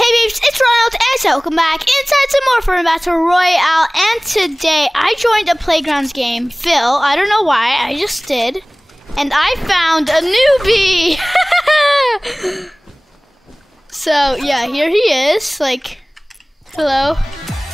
Hey babes, it's Ronald and welcome back inside some more for Battle Royale and today I joined a Playgrounds game. Phil, I don't know why, I just did. And I found a newbie! so yeah, here he is, like, hello.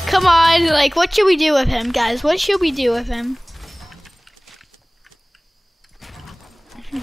Come on, like what should we do with him guys? What should we do with him?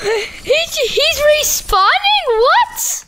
he's, he's respawning? What?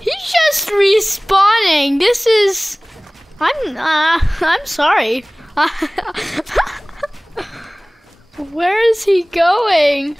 He's just respawning. This is. I'm. Uh, I'm sorry. Where is he going?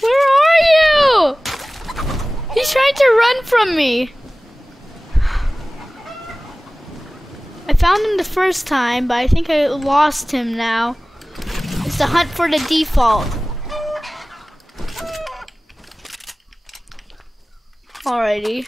Where are you? He's trying to run from me. Found him the first time, but I think I lost him now. It's the hunt for the default. Alrighty.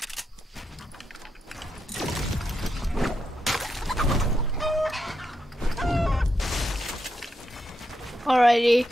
Alrighty.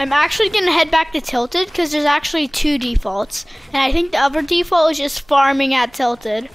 I'm actually gonna head back to Tilted because there's actually two defaults. And I think the other default is just farming at Tilted.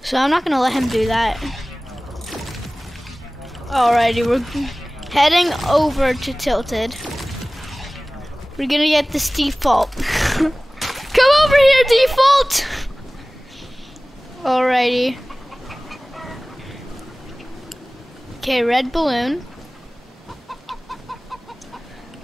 So I'm not gonna let him do that. Alrighty, we're heading over to Tilted. We're gonna get this default. Come over here, default! Alrighty. Okay, red balloon.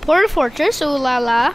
Porta Fortress, ooh la la.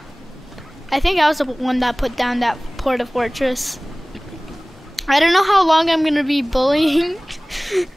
I think I was the one that put down that Porta Fortress. I don't know how long I'm gonna be bullying.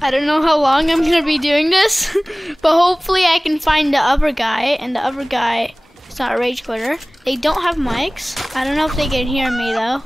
I don't know how long I'm gonna be doing this, but hopefully I can find the other guy, and the other guy is not a rage quitter. They don't have mics. I don't know if they can hear me though.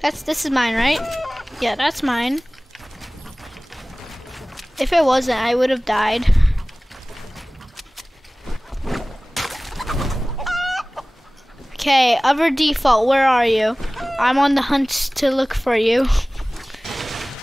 That's this is mine, right? Yeah, that's mine. If it wasn't, I would have died. Okay, other default, where are you? I'm on the hunt to look for you.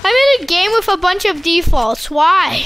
I'm in a game with a bunch of defaults. Why?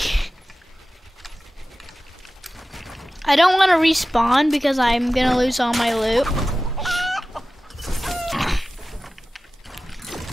I don't want to respawn because I'm going to lose all my loot.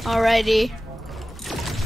Alrighty.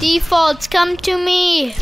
Defaults, come to me.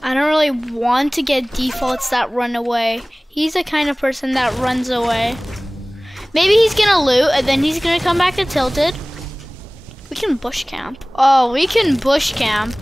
I don't really want to get defaults that run away. He's the kind of person that runs away. Maybe he's gonna loot and then he's gonna come back to Tilted. We can bush camp. Oh, we can bush camp.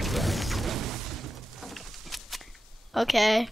Okay.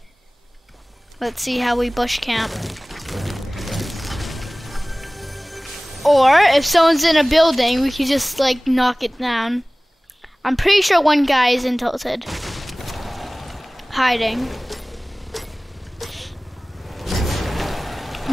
Let's see how we bush camp. Or if someone's in a building, we can just like knock it down. I'm pretty sure one guy is in Tilted hiding.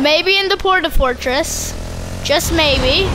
Maybe in the Porta Fortress. Just maybe.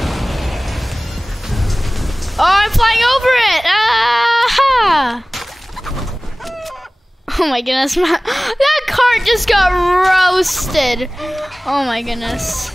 Oh, I'm flying over it! Ah! -ha. Oh my goodness, that cart just got roasted. Oh my goodness.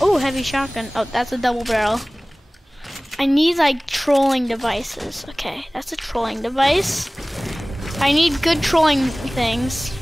Oh, heavy shotgun. Oh, that's a double barrel. I need like trolling devices. Okay, that's a trolling device. I need good trolling things.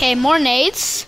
Okay, more nades.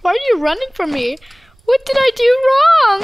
Why are you running from me? What did I do wrong?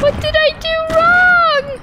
What did I do wrong?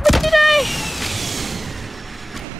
What did I?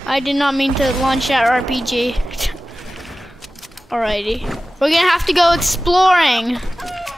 I did not mean to launch that RPG. Alrighty. We're gonna have to go exploring.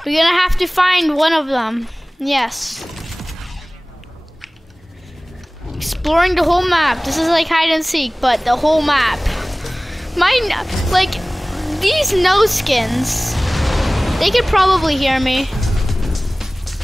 We're gonna have to find one of them. Yes exploring the whole map. This is like hide and seek, but the whole map. Mine, like, these no skins, they could probably hear me.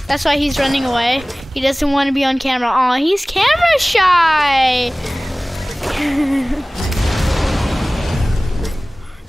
That's why he's running away. He doesn't want to be on camera. Aw, he's camera shy.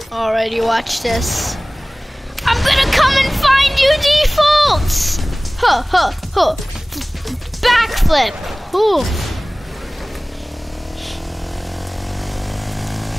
Alrighty, watch this. I'm gonna come and find you, defaults! Huh, huh, huh. Backflip. Ooh.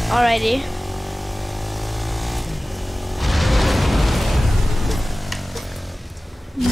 Alrighty.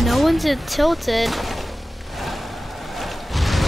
No one's tilted.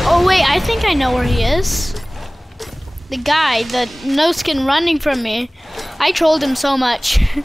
Oh wait, I think I know where he is. The guy, the no skin running from me. I trolled him so much.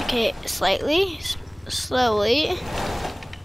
okay, slightly, slowly,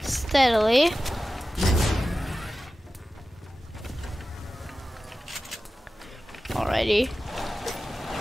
steadily. Alrighty.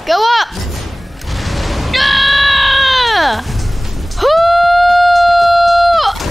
Go up! Ah!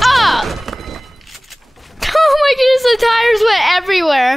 Up! Oh my goodness, the tires went everywhere.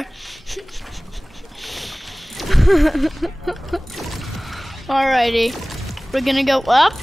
Alrighty. We're gonna go up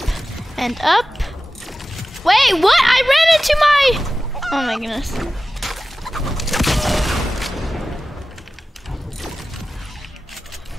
and up. Wait, what? I ran into my. Oh my goodness.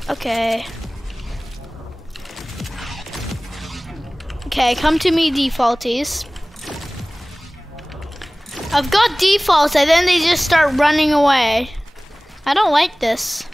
Okay. Okay, come to me, defaulties. I've got defaults and then they just start running away. I don't like this.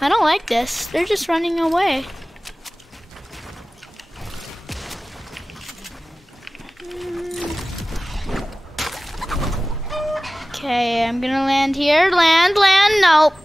I don't like this. They're just running away. Okay, I'm gonna land here. Land, land, nope.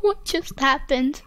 What just happened?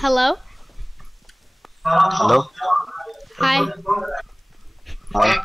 Hello. Hello? Hi. Hi.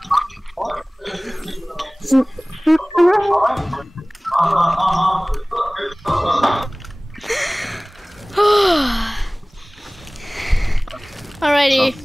Alrighty.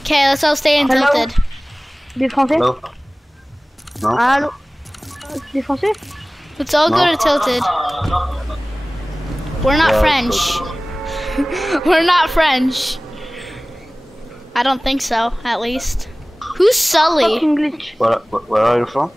Okay, let's all stay in Hello? tilted. Des Français Hello? No? Allô Des Français Let's all go No. to tilted. We're not Yeah, French. We're not French. I don't think so, at least. Who's Sully? Fucking glitch. Where, where where are you from?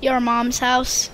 Your mom's house.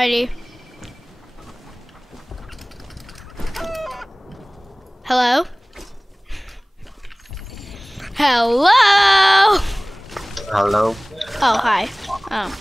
Alrighty. Hello? Hello? Hello? Oh, hi. Oh.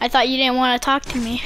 I thought you didn't want to talk to me.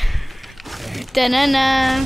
Da-na-na.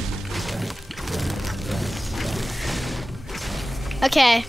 Okay.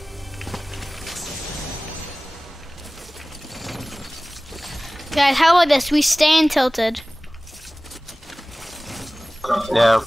Guys, how about this? We stay in tilted. Yeah,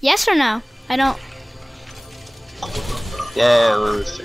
Yes or no? I don't. yeah, we'll see.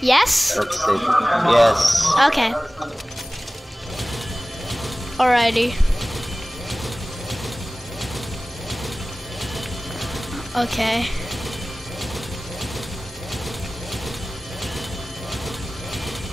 Yes? Let's see. Yes. Okay. Alrighty. Okay.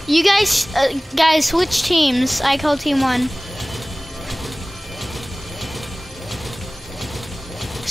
You guys, uh, guys, switch teams. I call team one.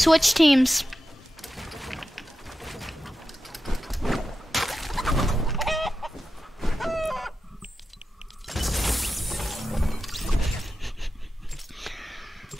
Switch teams.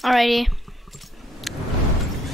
Alrighty.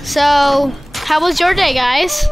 So, how was your day, guys?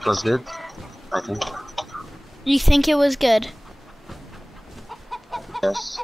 It was good, I think. You think it was good? Yes.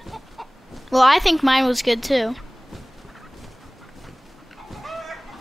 Well, I think mine was good too.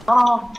I'm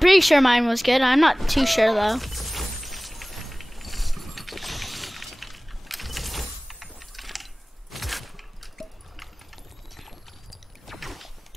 pretty sure mine was good. I'm not too sure though.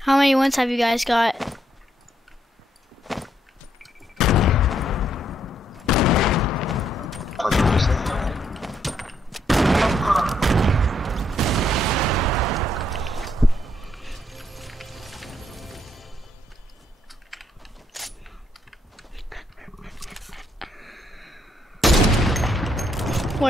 How many wins have you guys got?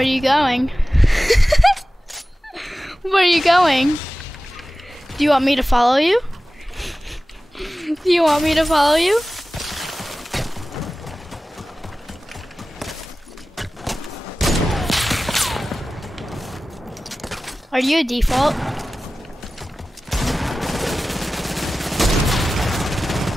Where are you going? Where are you going? Do you want me to follow you? Do you want me to follow you? Are you a default?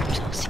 I'm so.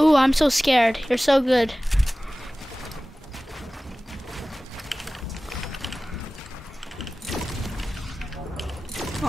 Ooh, I'm so scared. You're so good.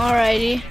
Alrighty.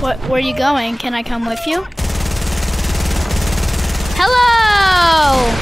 What, where are you going? Can I come with you? Hello!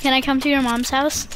Can I come to your mom's house?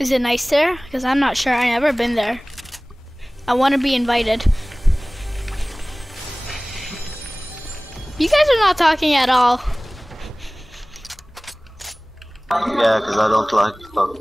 Is it nice there? Because I'm not sure. i never been there. I want to be invited. You guys are not talking at all. Yeah, because I don't like to talk.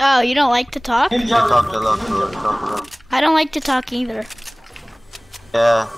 Oh, you don't like to talk? You talk a lot, you talk a lot. I don't like to talk either. Yeah.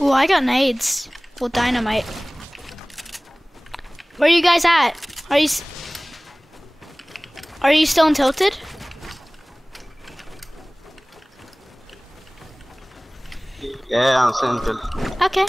Ooh, I got nades. Well, dynamite. Where are you guys at? Are you s- Are you still in tilted? yeah, I'm simple. Okay.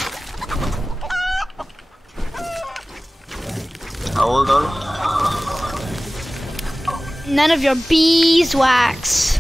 How old are you? None of your beeswax.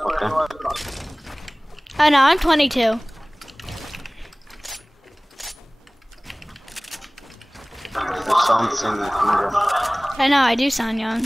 Okay. Oh no, I'm 22. You sound similar. I know, I do sound young.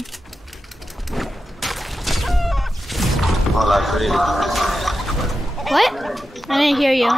Like really. What? I didn't hear you.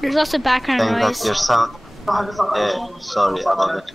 There's also background Saying that noise. your sound. Yeah, sorry about that.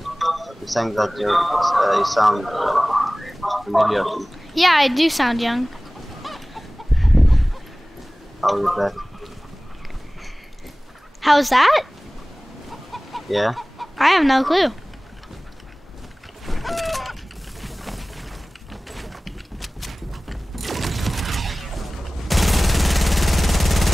You're saying that your uh, you sound familiar. to me. Yeah, I do sound young. How is that? How's that? Yeah. I have no clue.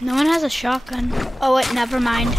No one has a shotgun. Oh wait, never mind.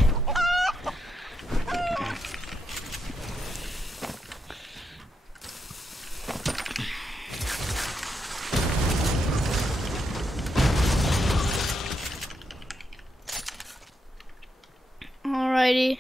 Alrighty.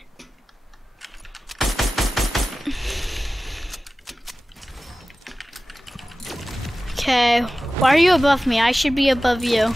Okay, why are you above me? I should be above you.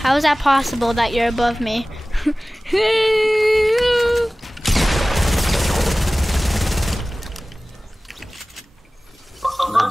How is that possible that you're above me? Good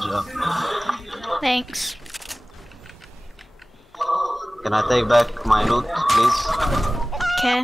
job. Thanks. Can I take back my loot, please? Okay.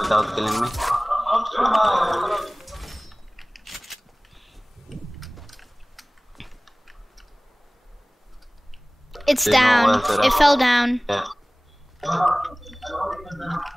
Without killing me? It's Do you know down. It fell down. Yeah.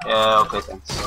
Yeah, okay, thanks.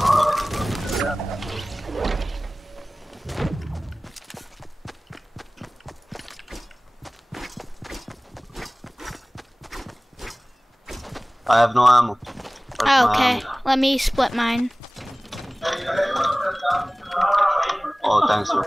I have no ammo. Oh, okay. ammo? Let me split mine. Oh, thanks, bro.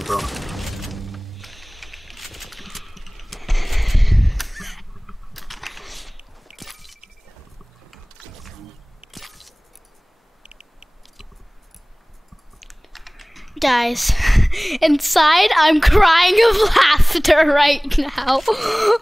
bro. Guys, inside I'm crying of laughter right now.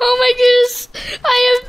Oh my goodness, I am,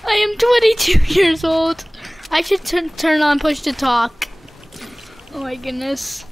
I am 22 years old. I should turn on push to talk. Oh my goodness.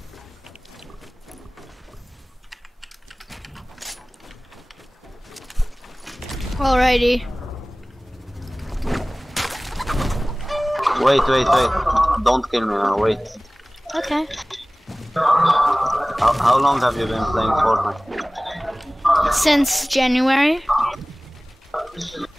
Alrighty. Wait, wait, wait. Don't kill me, man. Wait. Okay. How, how long have you been playing Fortnite? Since January.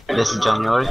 This January?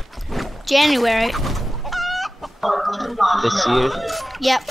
January. This year? Yep.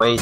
Wait.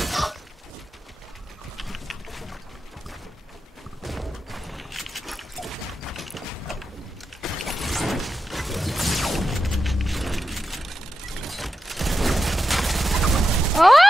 Ah!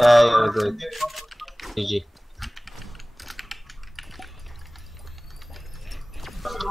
Yeah, you're good. GG.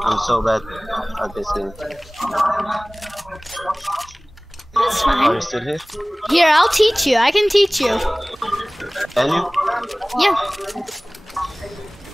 I'm so bad at this game. That's fine. Are you still here? Here, I'll teach you. I can teach you. Can you? Yeah.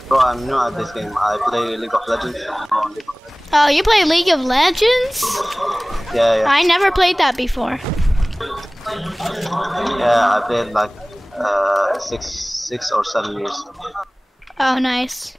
Bro, I'm new at this game. I play League of Legends. Oh, League of Legends. Oh, you play League of Legends? Yeah, yeah. I never played that before. Yeah, I played like uh, six, six or seven years. Oh, nice.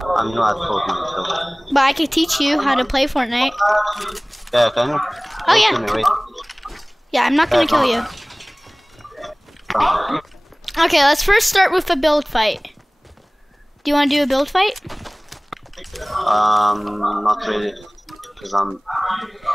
I'm at Fortnite. So. But I could teach you how to play Fortnite. Yeah, can you? Oh, yeah. Yeah, I'm not gonna kill you. Okay, let's first start with a build fight. Do you want to do a build fight? Um, not really. Because I'm.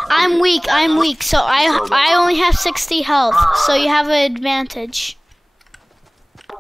I'm weak. I'm weak. So I I only have 60 health. So you have an advantage.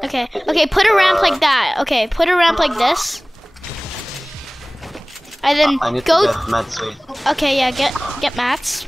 Okay. Okay. Put a ramp like that. Okay. Put a ramp like this. And then I need go. to get meds. Okay. Yeah. Get get mats.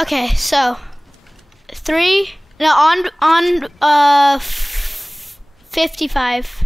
Okay, so three. No, on on uh fifty-five.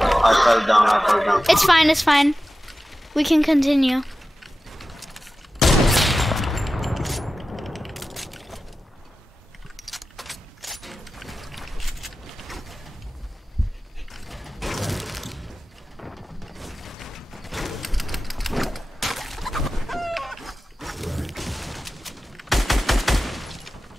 I fell down, I fell down. It's fine. It's fine. We can continue.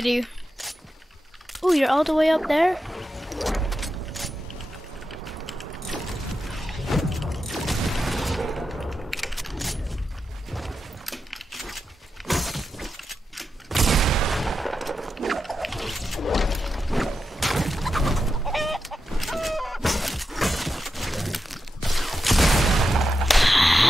Alrighty. Oh, you're all the way up there?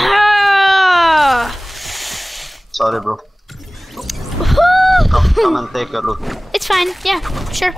Ah! Sorry, bro. Come and take a look. It's fine. Yeah, sure.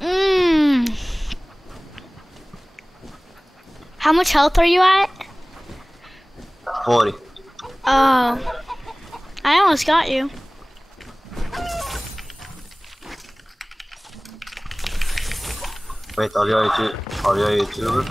Mmm. How much health are you at? 40. Oh. I almost got you. Wait, are you a? Are you a YouTuber?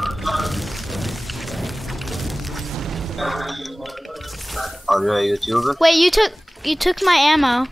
Are you a YouTuber? Wait, you took you took my ammo.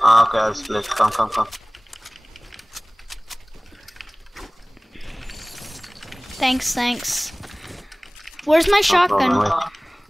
Ah, okay, I'll split. Come, come, come. Thanks, thanks. Where's my shotgun?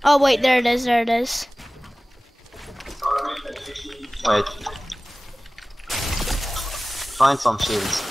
Oh wait, there it is. There it is. Wait. Find some shields.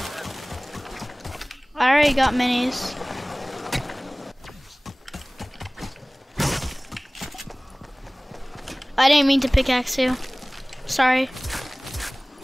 I already got minis. I didn't mean to pickaxe you. Sorry.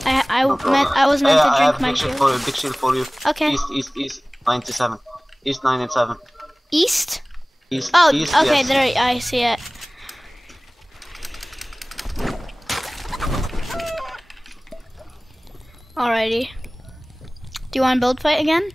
I I No meant. I was meant to I drink have my big shield for you. Big shield for you. Okay. East, east, east. 97. East 97. East? East. Oh, east, okay. yes. There I see it. Alrighty. Do you want to build fight again?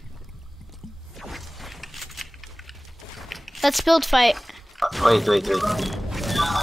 Let's build fight. Uh, Wait, wait, wait.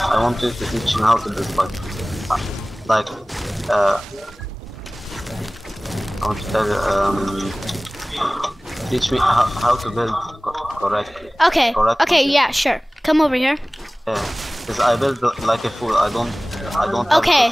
I want you to teach him how to build like, uh, like, uh, I want to tell you, um, teach me how, how to build co correctly. Okay. Correct Okay. Yeah. Sure. Come over here. Yeah, because I build like a fool. I don't, I don't Okay.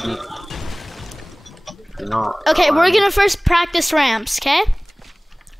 You know. Okay. I We're gonna first practice ramps. Okay.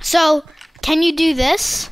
So, can you do this?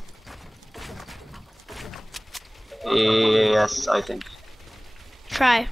Yes, I think. Try.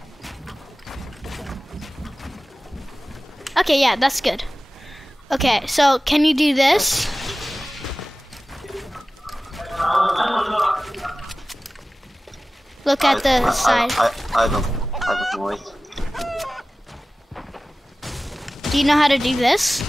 Okay, yeah, that's good. Okay, so can you do this? Look at I, the I, side. I, I, don't, I don't know it. Do you know how to do this?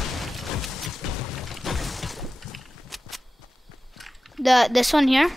The this one here?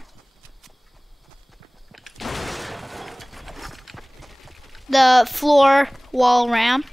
The floor wall ramp.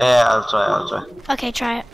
Yeah, I'll try, I'll try. Okay, try it.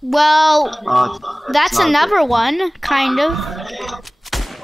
Well, Oh, it's that's not another one, kind of.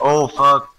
Oh fuck!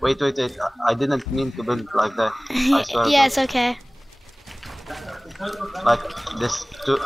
Wait, wait, wait! I- I didn't mean to build like that. Yeah, it's okay. Like this tu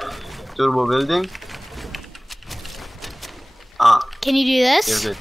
turbo building. Can you do this? good.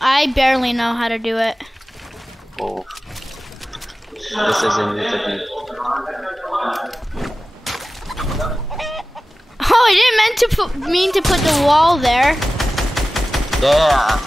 I barely know how to do it. Oh, this is a new technique. Oh, I didn't meant to put mean to put the wall there. Yeah,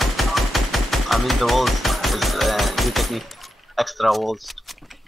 I mean the walls is uh, new technique. Extra walls.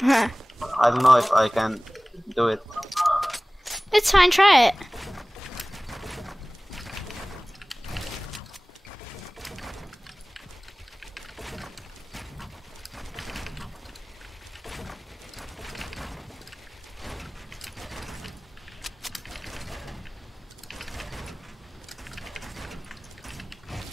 Huh. I don't know if I can do it. It's fine, try it.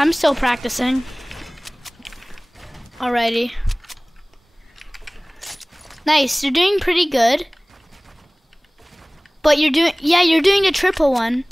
I'm still practicing. Alrighty. Nice, you're doing pretty good. But you're doing, yeah, you're doing the triple one.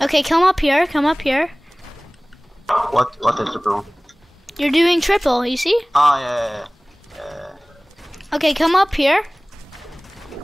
Okay, come up here, come up here. What? What is the problem? You're doing triple, you see? Ah, yeah, yeah, yeah. Okay, come up here.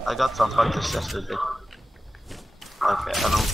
I got some practice yesterday. Okay, I don't.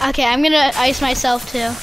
Okay, I'm gonna ice myself too.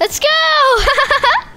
Let's go!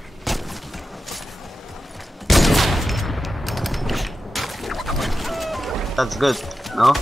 That's good, no?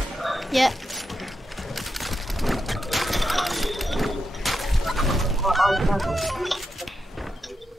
yeah.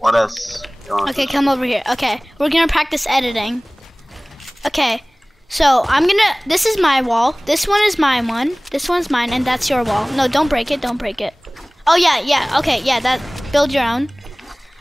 What else? Okay, come over here. Okay, we're gonna practice editing. Okay, so I'm gonna. This is my wall. This one is my one. This one's mine, and that's your wall. No, don't break it. Don't break it. Oh yeah, yeah. Okay, yeah. That build your own.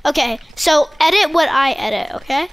Okay, so edit what I edit. Okay.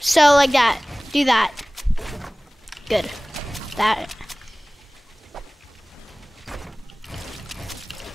So like that. Do that. Good. That.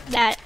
That.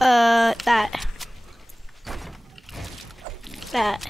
Uh, that. That.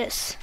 This.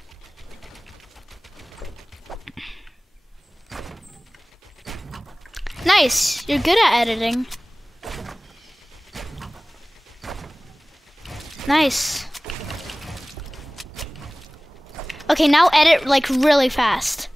Nice. You're good at editing. Nice. Okay, now edit like really fast.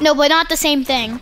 No, but not the same thing.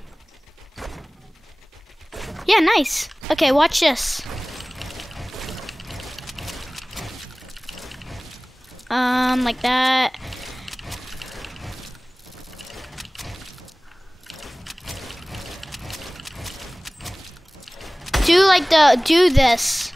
Yeah, nice. Okay, watch this. Like that. Do like the, do this.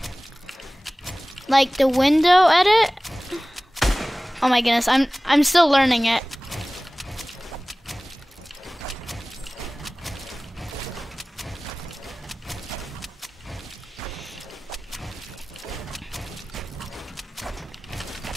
Like the window edit. Oh my goodness, I'm, I'm still learning it.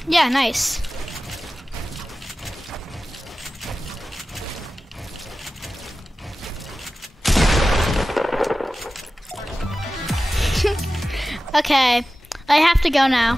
Yeah, nice. Okay, I have to go now.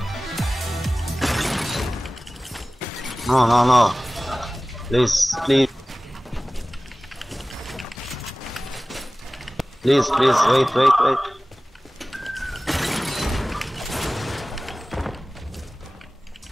No, no, no. Please, please. Please, please, wait, wait, wait.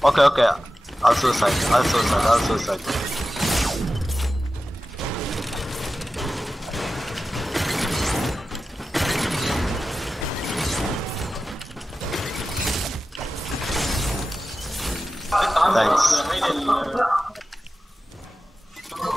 Okay, okay. I'll suicide, I'll suicide, I'll suicide.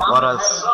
What else?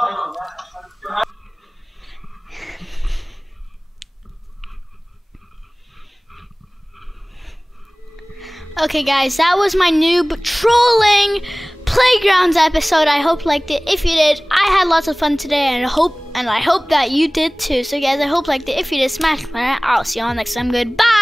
Okay, guys, that was my noob trolling playgrounds episode. I hope you liked it. If you did, I had lots of fun today, and I hope and I hope that you did too. So, guys, I hope liked it. If you did, smash that. I'll see you all next time. Goodbye.